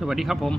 สวัสดีครับผม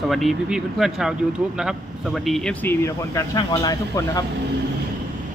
สวัสดีพี่ๆเพื่อนๆชาว YouTube นะครับ สวัสดี FC วีรพลการช่างออนไลน์ทุกคนนะครับ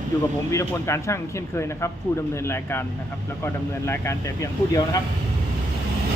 อยู่กับผมวีรพลการช่างเช่นเคยนะครับ ผู้ดำเนินรายการนะครับ แล้วก็ดำเนินรายการแต่เพียงผู้เดียวนะครับ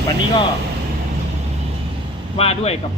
วันนี้ก็ ว่าด้วยกับ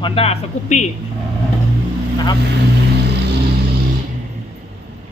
Honda s c o o p y นะครับ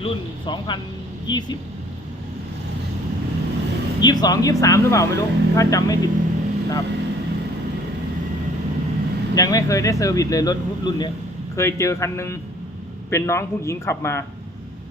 รุ่น 2020ยี่สิบสองยี่สิบสามหรือเปล่าไม่รู้ ถ้าจำไม่ผิดนะครับ ยังไม่เคยได้เซอร์วิสเลยรถรุ่นเนี้ยเคยเจอคันหนึ่งเป็นน้องผู้หญิงขับมา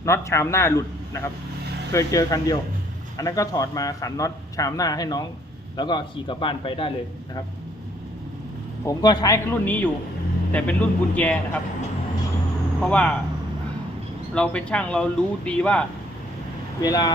น็อตชามหน้าหลุดนะครับ เคยเจอคันเดียว อันนั้นก็ถอดมาขันน็อตชามหน้าให้น้อง แล้วก็ขี่กลับบ้านไปได้เลยนะครับ ผมก็ใช้รุ่นนี้อยู่ แต่เป็นรุ่นกุญแจนะครับ เพราะว่าเราเป็นช่างเรารู้ดีว่าเวลา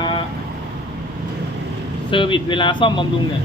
เซอร์วิสเวลาซ่อมบำรุงเนี่ย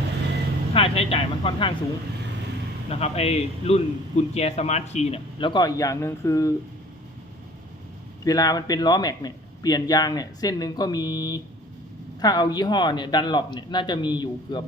ค่าใช้จ่ายมันค่อนข้างสูง นะครับไอ้รุ่นกุญแจสมาร์ทคีเนี่ยแล้วก็อีกอย่างหนึ่งคือ เวลามันเป็นล้อแม็กเนี่ยเปลี่ยนยางเนี่ยเส้นหนึ่งก็มีถ้าเอายี่ห้อเนี่ยดันหลบเนี่ยน่าจะมีอยู่เกือบ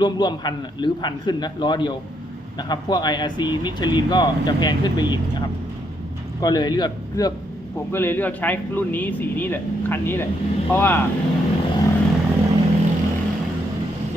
ร่วมร่วมพันหรือพันขึ้นนะล้อเดียวนะครับ พวก IRC มิชลินก็จะแพงขึ้นไปอีกนะครับ ก็เลยเลือกเลือกผมก็เลยเลือกใช้รุ่นนี้สีนี้แหละ คันนี้แหละ เพราะว่า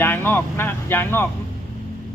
ยางนอกหน้ายางนอก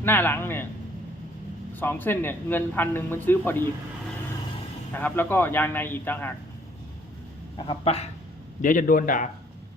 หน้าหลังเนี่ย สองเส้นเนี่ยเงินพันหนึ่งมันซื้อพอดีนะครับ แล้วก็ยางในอีกต่างหากนะครับปะเดี๋ยวจะโดนด่า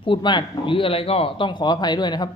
พูดมากหรืออะไรก็ต้องขออภัยด้วยนะครับ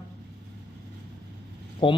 ผม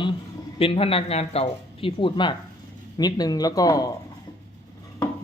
เป็นพนักงานเก่าที่พูดมาก นิดนึงแล้วก็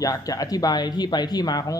อยากจะอธิบายที่ไปที่มาของ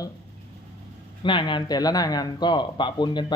หน้างานแต่ละหน้างานก็ปะปนกันไป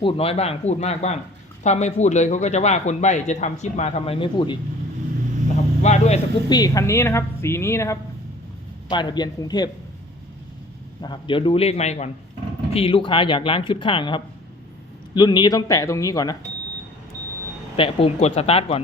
พูดน้อยบ้าง พูดมากบ้าง ถ้าไม่พูดเลยเขาก็จะว่าคนใบ้จะทำคลิปมาทำไมไม่พูดอีก ว่าด้วยสกูปปี้คันนี้นะครับ สีนี้นะครับป้ายทะเบียนกรุงเทพนะครับ เดี๋ยวดูเลขไมค์ก่อนที่ลูกค้าอยากล้างชุดข้างนะครับ รุ่นนี้ต้องแตะตรงนี้ก่อนนะ แตะปุ่มกดสตาร์ทก่อน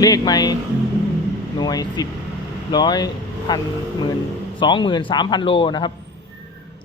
เลขไมค์หน่วยสิบร้อยพันหมื่นสองหมื่นสามพันโลนะครับ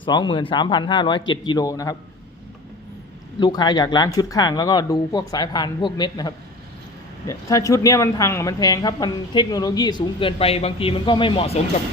สองหมื่นสามพันห้าร้อยเจ็ดกิโลนะครับ ลูกค้าอยากล้างชุดข้าง แล้วก็ดูพวกสายพานพวกเม็ดนะครับเนี่ยถ้าชุดเนี้ยมันพังมันแพงครับ มันเทคโนโลยีสูงเกินไปบางทีมันก็ไม่เหมาะสมกับ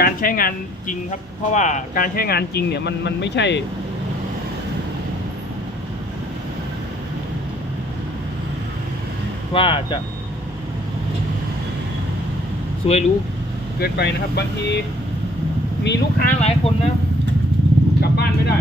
การใช้งานจริงครับ เพราะว่าการใช้งานจริงเนี่ยมันมันไม่ใช่ ว่าจะสวยรู้เกินไปนะครับ บางทีมีลูกค้าหลายคนนะ กลับบ้านไม่ได้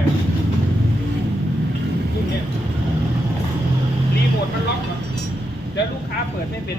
รุ่นเนี้ยรีโมทมันล็อกอะแล้วลูกค้าเปิดไม่เป็น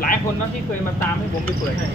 หลายคนนะที่เคยมาตามให้ผมไปเปิดให้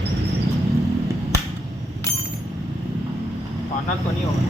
ถอนน็อตตัวนี้ออกมา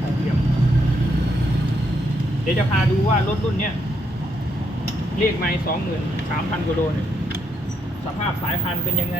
ของเทียมเดี๋ยวจะพาดูว่ารถรุ่นเนี้ยเรียกไม่สองหมื่นสามพันกว่าโลเนี่ยสภาพสายพันธุ์เป็นยังไง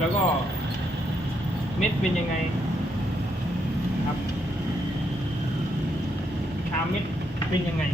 แล้วก็ เม็ดเป็นยังไงครับชาเม็ดเป็นยังไง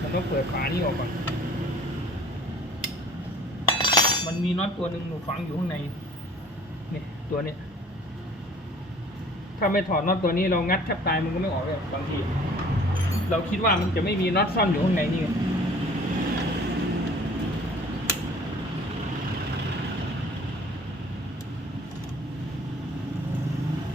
ผมต้องเปิดฝานี้ออกก่อน มันมีน็อตตัวหนึ่งหนูฝังอยู่ข้างใน เนี่ยตัวเนี้ย ถ้าไม่ถอดน็อตตัวนี้เรางัดแทบตายมันก็ไม่ออกเลยบางที เราคิดว่ามันจะไม่มีน็อตซ่อนอยู่ข้างในนี่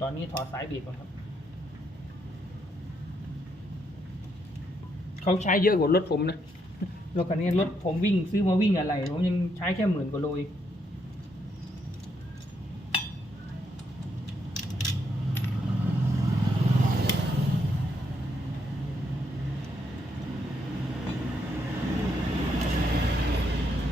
ตอนนี้ถอดสายบีบก่อนครับ เขาใช้เยอะกว่ารถผมนะรถคันนี้รถผมวิ่งซื้อมาวิ่งอะไร ผมยังใช้แค่หมื่นกว่าโลเอง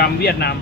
ดำเวียดนาม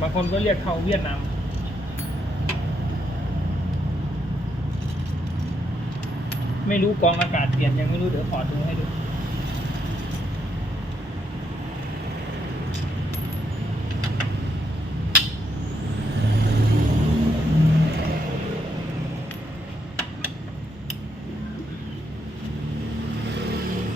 บางคนก็เรียกเขาเวียดนามไม่รู้กองอากาศเปลี่ยนยังไม่รู้เดี๋ยวขอดูให้ดู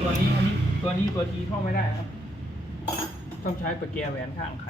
ตัวนี้อั นนี้ตัวนี้ตัวทีเข้าไม่ได้ครับ ต้องใช้ประแกแหวนข้างไข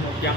หมดยัง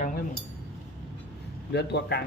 ยังไม่หมด เหลือตัวกลาง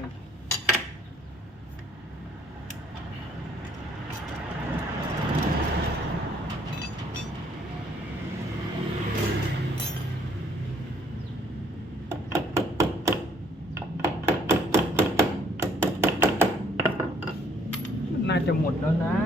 น่าจะหมดแล้วนะ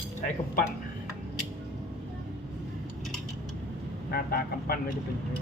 ใช้กำปั้น หน้าตากำปั้นก็จะเป็นอย่างนี้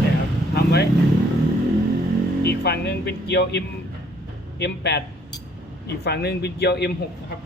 เนี่ยครับทำไว้ อีกฝั่งหนึ่งเป็นเกียว M M8 อีกฝั่งหนึ่งเป็นเกียว M6 นะครับ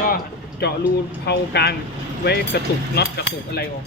ก็เจาะรูเผากลางไว้กระตุกน็อตกระตุกอะไรออก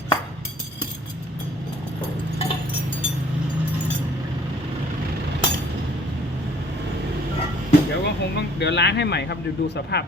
เดี๋ยวก็คงต้องเดี๋ยวล้างให้ใหม่ครับเดูดูสภาพ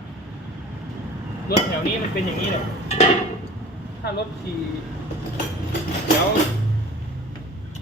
รถแถวนี้มันเป็นอย่างนี้เลยถ้ารถขี่แถว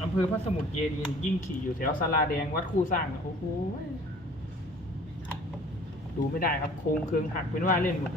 อำเภอพระสมุทรเจดียิ่งขี่อยู่แถวสาราแดงวัดคู่สร้างโอ้โหดูไม่ได้ครับโครงเครืองหักเป็นว่าเล่นหมด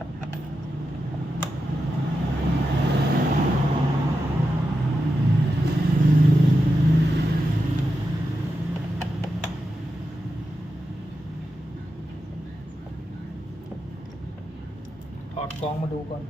ถอดกองมาดูก่อน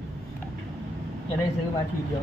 จะได้ซื้อมาทีเดียว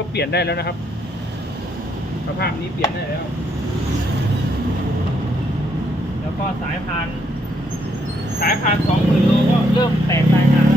ก็เปลี่ยนได้แล้วนะครับ สภาพนี้เปลี่ยนได้แล้ว แล้วก็สายพาน สายพานสองหมื่นโลก็เริ่มแตกรายงาน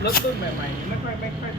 แล้วรถรุ่นใหม่ๆนี่ไม่ค่อยไม่ค่อย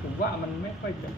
ผมว่ามันไม่ค่อยจะ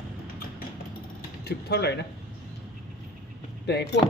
ถึกเท่าไหร่นะ แต่พวก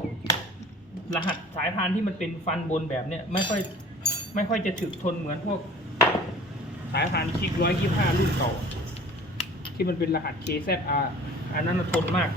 รหัสสายพานที่มันเป็นฟันบนแบบเนี้ยไม่ค่อยไม่ค่อยจะถึกทนเหมือนพวก สายพานชิกร้อยยี่ห้ารุ่นเก่า ที่มันเป็นรหัส KZR อันนั้นทนมาก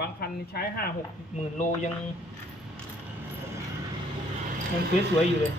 บางคันใช้ห้าหกหมื่นโลยังยังสวยๆอยู่เลย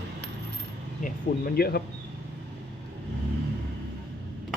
เนี่ยฝุ่นมันเยอะครับ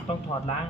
ต้องถอดล้าง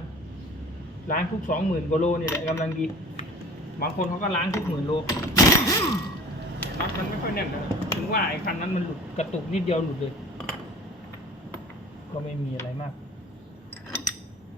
ล้างทุกสองหมื่นกว่าโลนี่แหละกำลังดี บางคนเขาก็ล้างทุกหมื่นโล น็อตมันไม่ค่อยแน่นนะถึงว่าไอ้คันนั้นมันหลุดกระตุกนิดเดียวหลุดเลย ก็ไม่มีอะไรมาก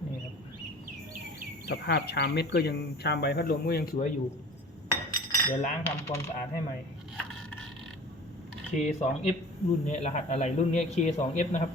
นี่ครับ สภาพชามเม็ดก็ยังชามใบพัดลมก็ยังสวยอยู่ เดี๋ยวล้างทำความสะอาดให้ใหม่ K2F รุ่นเนี้ยรหัสอะไรรุ่นเนี้ย K2F นะครับ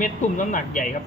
เม็ดตุ้มน้ำหนักใหญ่ครับ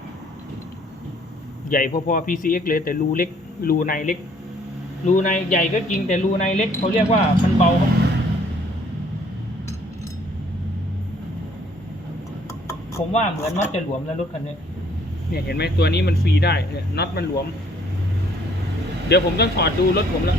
ใหญ่พอๆ PCX เลยแต่รูเล็กรูในเล็ก รูในใหญ่ก็จริงแต่รูในเล็กเขาเรียกว่ามันเบาครับผมว่าเหมือนน็อตจะหลวมแล้วรถคันนี้เนี่ยเห็นไหมตัวนี้มันฟรีได้เนี่ยน็อตมันหลวม เดี๋ยวผมต้องถอดดูรถผมแล้ว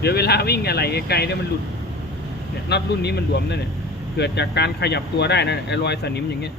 เดี๋ยวเวลาวิ่งอะไรไกลๆเนี่ยมันหลุด เนี่ยน็อตรุ่นนี้มันหลวมนั่นเนี่ย เกิดจากการขยับตัวได้นะไอ้รอยสนิมอย่างเงี้ย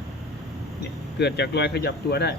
เกิดจากรอยขยับตัวได้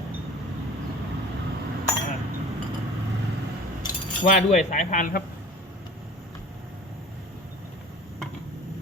ว่าด้วยสายพานครับ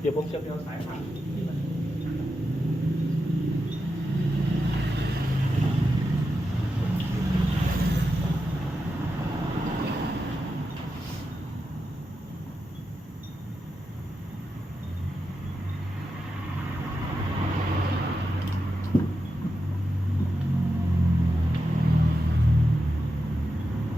เดี๋ยวผมจะเอาสายพานที่มัน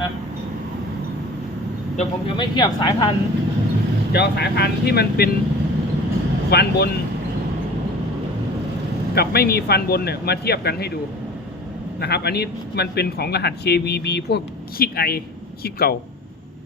อะเดี๋ยวผมจะ ไม่เทียบสายพันธุ์จะเอาสายพันธุ์ที่มันเป็นฟันบน กับไม่มีฟันบนเนี่ยมาเทียบกันให้ดูนะครับ อันนี้มันเป็นของรหัส KVB พวกคิกไอคิกเก่า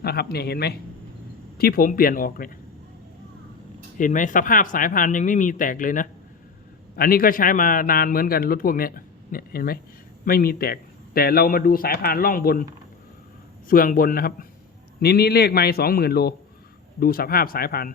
นะครับ เนี่ยเห็นไหมที่ผมเปลี่ยนออกเนี่ย เห็นไหมสภาพสายพานธุ์ยังไม่มีแตกเลยนะ อันนี้ก็ใช้มานานเหมือนกันรถพวกเนี้ยเนี่ยเห็นไหมไม่มีแตก แต่เรามาดูสายพานล่องบนเฟืองบนนะครับ นี่นี่เลขไม่สองหมื่นโล ดูสภาพสายพานธุ์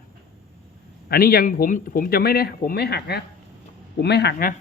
อันนี้ยังผมผมจะไม่ได้ ผมไม่หักนะ ผมไม่หักนะ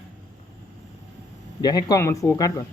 เดี๋ยวให้กล้องมันโฟกัสก่อน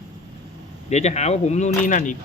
เดี๋ยวจะหาว่าผมนู่นนี่นั่นอีก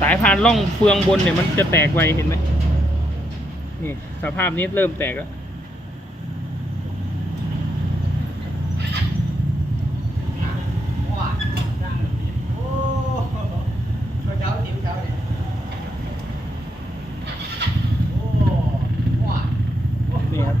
สายพานล่องเฟืองบนเนี่ยมันจะแตกไวเห็นไหมนี่สภาพนี้เริ่มแตกแล้ว โอ้เช้าจิ้มเช้าเนี่ยโอ้ว้า นี่ครับ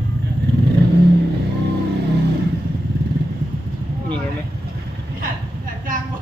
นี่เห็นไหม จ้างบ่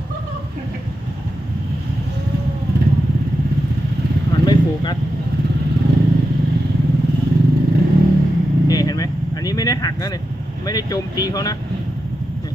มันไม่โฟกัสนี่เห็นไหม อันนี้ไม่ได้หักนะเนี่ย ไม่ได้โจมตีเขานะนี่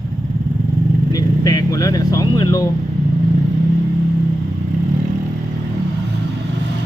นี่แตกหมดแล้วเนี่ยสองหมื่นโล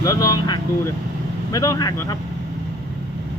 แล้วลองหักดูเลยไม่ต้องหักหรอกครับ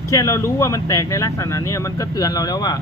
แค่เรารู้ว่ามันแตกในลักษณะนี้มันก็เตือนเราแล้วว่า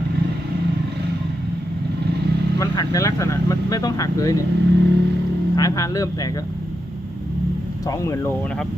มันหักในลักษณะ มันไม่ต้องหักเลยเนี่ยสายพานเริ่มแตกแล้วสองหมื่นโลนะครับ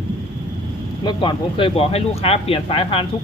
เมื่อก่อนผมเคยบอกให้ลูกค้าเปลี่ยนสายพานทุก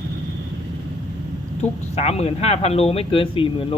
ทุกสามหมื่นห้าพันโลไม่เกินสี่หมื่นโล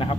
นะครับ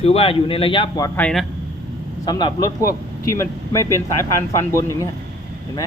ถือว่าอยู่ในระยะปลอดภัยนะสำหรับรถพวกที่มันไม่เป็นสายพานฟันบนอย่างเงี้ยเห็นไหม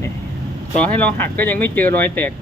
เนี่ย ต่อให้เราหักก็ยังไม่เจอรอยแตก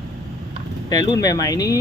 แต่รุ่นใหม่ๆนี้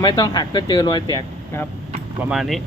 ไม่ต้องหักก็เจอรอยแตกนะครับ ประมาณนี้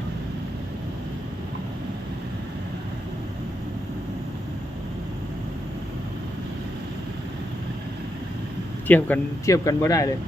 เทียบกันเทียบกันบ่ได้เลย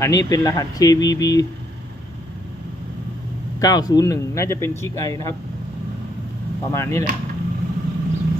อันนี้เป็นรหัส KVB 901 น่าจะเป็นคลิกไอนะครับ ประมาณนี้แหละ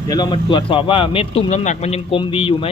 เดี๋ยวเรามาตรวจสอบว่าเม็ดตุ้มน้ำหนักมันยังกลมดีอยู่ไหม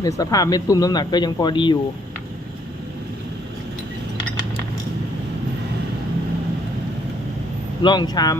ในสภาพเม็ดตุ้มน้ำหนักก็ยังพอดีอยู่ล่องชาม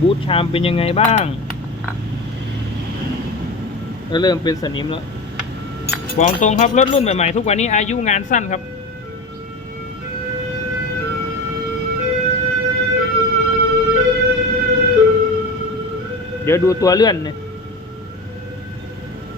บูทชามเป็นยังไงบ้างก็เริ่มเป็นสนิมแล้วบอกตรงครับรถรุ่นใหม่ๆทุกวันนี้อายุงานสั้นครับ ดี๋ยวดูตัวเลื่อนเนี่ย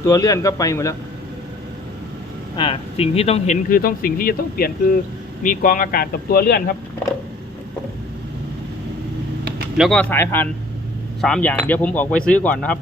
ตัวเลื่อนก็ไปหมดแล้ว อ่า สิ่งที่ต้องเห็นคือต้องสิ่งที่จะต้องเปลี่ยนคือมีกองอากาศกับตัวเลื่อนครับ แล้วก็สายพันธุ์สามอย่าง เดี๋ยวผมออกไปซื้อก่อนนะครับ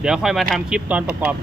เดี๋ยวค่อยมาทำคลิปตอนประกอบ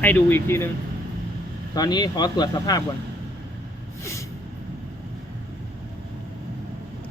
ให้ดูอีกทีนึง ตอนนี้ขอตรวจสภาพก่อน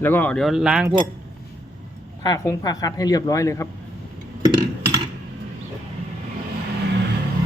แล้วก็เดี๋ยวล้างพวก ผ้าคงผ้าคัดให้เรียบร้อยเลยครับ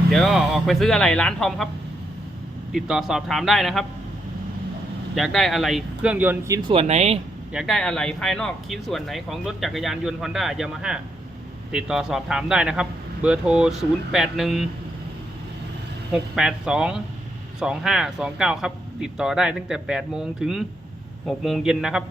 เดี๋ยวออกไปซื้ออะไรร้านทอมครับ ติดต่อสอบถามได้นะครับ อยากได้อะไรเครื่องยนต์ชิ้นส่วนไหน อยากได้อะไรภายนอกชิ้นส่วนไหนของรถจักรยานยนต์ฮอนด้ายามาฮ่าติดต่อสอบถามได้นะครับ เบอร์โทร 0 8 1 6 8 2 2 5 2 9 ครับ ติดต่อได้ตั้งแต่ 8 โมงถึง 6 โมงเย็นนะครับ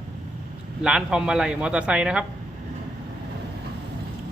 ร้านทอมอะไรมอเตอร์ไซค์นะครับ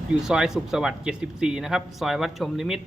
อยู่ซอยสุขสวัสดิ์ 74 นะครับ ซอยวัดชมนิมิต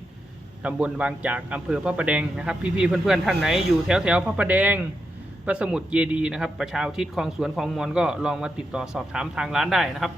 ตำบลบางจากอำเภอพระประแดงนะครับ พี่ๆเพื่อนๆท่านไหนอยู่แถวแถวๆพระประแดงพระสมุทรเจดีนะครับ ประชาทิศคลองสวนคลองมอนก็ลองมาติดต่อสอบถามทางร้านได้นะครับ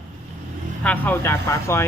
ถ้าเข้าจากปากซอย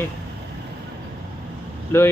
เลย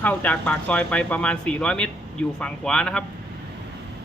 เข้าจากปากซอยไปประมาณ 400 เมตร อยู่ฝั่งขวานะครับ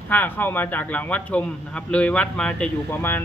ถ้าเข้ามาจากหลังวัดชมนะครับ เลยวัดมาจะอยู่ประมาณ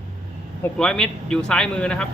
600 เมตร อยู่ซ้ายมือนะครับ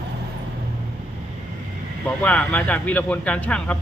บอกว่ามาจากวีรพลการช่างครับ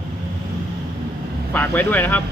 ฝากไว้ด้วยนะครับ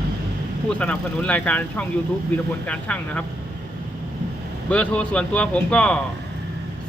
ผู้สนับสนุนรายการช่อง YouTube วีรพลการช่างนะครับ เบอร์โทรส่วนตัวผมก็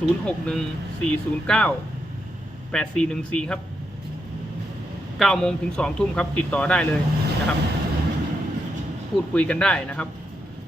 0614098414 ครับ9โมงถึง2ทุ่มครับ ติดต่อได้เลยนะครับ พูดคุยกันได้นะครับ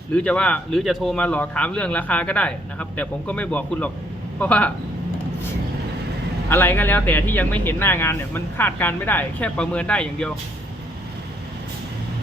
หรือจะว่าหรือจะโทรมาหลอกถามเรื่องราคาก็ได้นะครับ แต่ผมก็ไม่บอกคุณหรอก เพราะว่า อะไรก็แล้วแต่ที่ยังไม่เห็นหน้างานเนี่ยมันคาดการไม่ได้ แค่ประเมินได้อย่างเดียว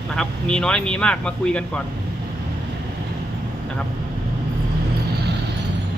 นะครับ มีน้อยมีมากมาคุยกันก่อนนะครับ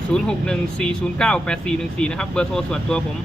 0614098414 นะครับ เบอร์โทรส่วนตัวผม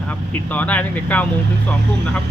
นะครับ ติดต่อได้ตั้งแต่9โมงถึง2ทุ่มนะครับ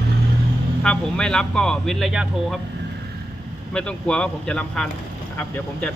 ถ้าผมไม่รับก็เว้นระยะโทรครับ ไม่ต้องกลัวว่าผมจะรำคาญนะครับ เดี๋ยวผมจะ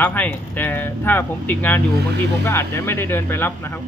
รับให้ แต่ถ้าผมติดงานอยู่บางทีผมก็อาจจะไม่ได้เดินไปรับนะครับ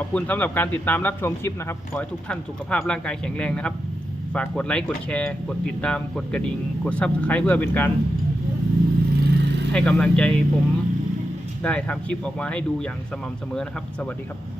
ขอบคุณสำหรับการติดตามรับชมคลิปนะครับ ขอให้ทุกท่านสุขภาพร่างกายแข็งแรงนะครับ ฝากกดไลค์ กดแชร์ กดติดตาม กดกระดิ่ง กดซับสไครต์เพื่อเป็นการ ให้กำลังใจผมได้ทำคลิปออกมาให้ดูอย่างสม่ำเสมอนะครับ สวัสดีครับ